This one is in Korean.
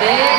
네,